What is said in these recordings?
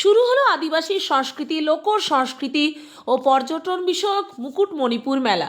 শুরু হলো আদিবাসী সংস্কৃতি, লোক সংস্কৃতি ও পর্যটন বিষয়ক মুকুটমণিপুর মেলা।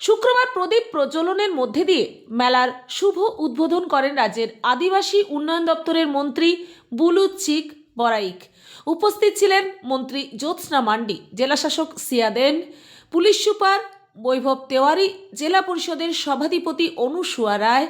শুক্রবার প্রদীপ প্রজ্বলনের মধ্যে দিয়ে মেলার শুভ উদ্বোধন করেন রাজ্যের আদিবাসী উন্নয়ন দপ্তরের মন্ত্রী বুলু চিক বরাইক। উপস্থিত ছিলেন মন্ত্রী জ্যোৎস্না মান্ডি, জেলাশাসক সিয়া দেন, পুলিশ সুপার বৈভব তেওয়ারি, জেলা পরিষদের সভাধিপতি অনুসুয়া রায়,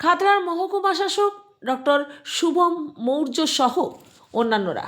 খাতড়ার মহকুমা শাসক ডক্টর শুভম মৌর্য সহ অন্যান্যরা।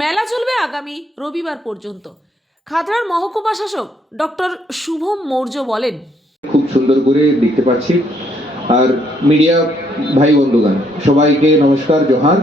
মেলা চলবে আগামী রবিবার পর্যন্ত। খাতড়ার মহকুমা শাসক ডক্টর শুভম মৌর্য বলেন খুব সুন্দর করে দেখতে পাচ্ছি। আর মিডিয়া ভাই বন্ধুগণ সবাইকে নমস্কার জোহার।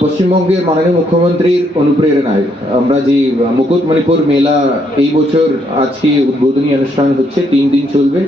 পশ্চিমবঙ্গের মাননীয় মুখ্যমন্ত্রীর অনুপ্রেরণায় আমরা যে মুকুটমণিপুর মেলা এই বছর আজকে উদ্বোধনী অনুষ্ঠান হচ্ছে তিন দিন চলবে।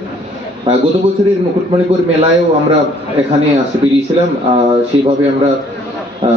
গত বছরের মুকুটমণিপুর মেলায়ও আমরা এখানে আসতে পেরিয়েছিলাম আহ, সেইভাবে আমরা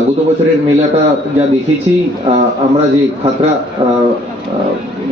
গত বছরের মেলাটা যা দেখেছি আমরা যে খাতরা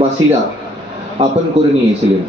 বাসীরা আপন করে নিয়েছিলেন।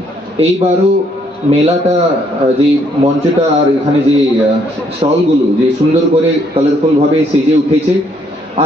এইবারও মেলাটা যে মঞ্চটা আর এখানে যে স্টলগুলো যে সুন্দর করে কালারফুল ভাবে সেজে উঠেছে,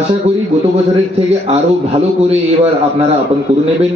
আশা করি গত বছরের থেকে আরও ভালো করে এবার আপনারা আপন করে নেবেন।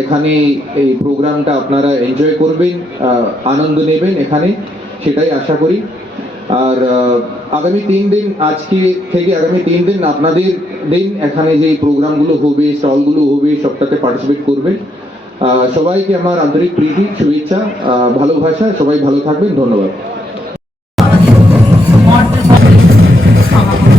এখানে এই প্রোগ্রামটা আপনারা এনজয় করবেন আনন্দ নেবেন এখানে, সেটাই আশা করি। আর আগামী তিন দিন, আজকে থেকে আগামী তিন দিন আপনাদের দিন এখানে যে প্রোগ্রামগুলো হবে, স্টলগুলো হবে, সবটাতে পার্টিসিপেট করবে। সবাইকে আমার আন্তরিক প্রীতি, শুভেচ্ছা ভালো ভালোবাসা, সবাই ভালো থাকবেন, ধন্যবাদ।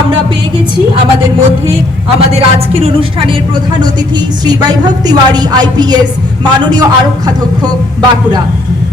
আমরা পেয়ে গেছি আমাদের মধ্যে আমাদের আজকের অনুষ্ঠানের প্রধান অতিথি শ্রী বৈভব তিওয়ারি আইপিএস মাননীয় আরক্ষাধ্যক্ষ বাঁকুড়া।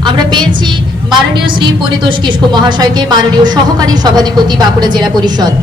আমরা পেয়েছি মাননীয় শ্রী পরিতোষ কিস্কু মহাশয়কে মাননীয় সহকারী সভাধিপতি বাঁকুড়া জেলা পরিষদ।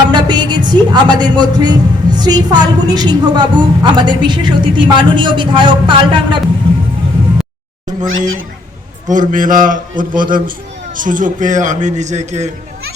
আমরা পেয়ে গেছি আমাদের মধ্যে শ্রী ফাল্গুনী সিংহবাবু আমাদের বিশেষ অতিথি মাননীয় বিধায়ক মণিপুর মেলা উদ্বোধন সুযোগ পেয়ে আমি নিজেকে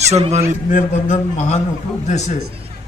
সম্মানিত মেলবন্ধন মহান উদ্দেশ্যে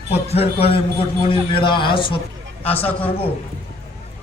পথের করে মুকুটমণির মেলা আজ সত- আশা করব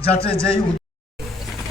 যাতে যেই উদ-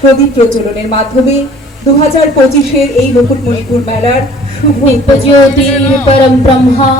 প্রদীপ প্রজ্বলনের মাধ্যমে দু হাজার পঁচিশের এই মুকুটমণিপুর মেলার শুভ दिक्पज्योतिर्परं ब्रह्मा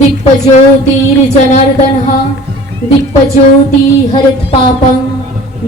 दिक्पज्योतिर्जनार्दनः दिक्पज्योति हरित्पापं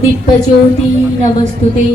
दिक्पज्योति नमस्तुते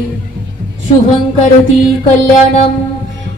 शुभं करोति कल्याणम्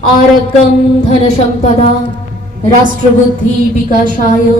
आरोग्यं धनसम्पदा রাষ্ট্রবুদ্ধি বিকাশায়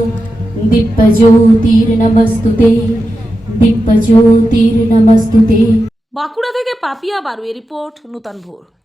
দিব্যজ্যোতির্নমস্তুতে দিব্যজ্যোতির্নমস্তুতে বাঁকুড়া থেকে পাপিয়া বারুয়ের রিপোর্ট নূতন ভোর।